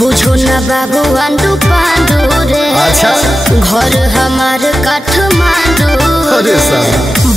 बाबू आंडू पांडू रे। अच्छा। घर हमार काठमांडू अरे।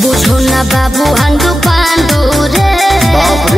बुझो ना बाबू आंडू पांडू रे।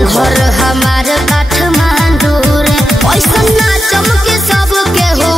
घर हमार काठमांडू रे। पैसा ना चमके सब के हो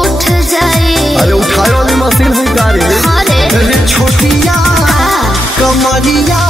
उठ जाई अरे उठाए वाली मशीन है गाड़ी। अरे अरे छोटिया कमरिया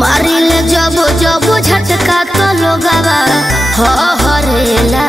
मारी ले जब जब झटका तो लोगवा हो हरेला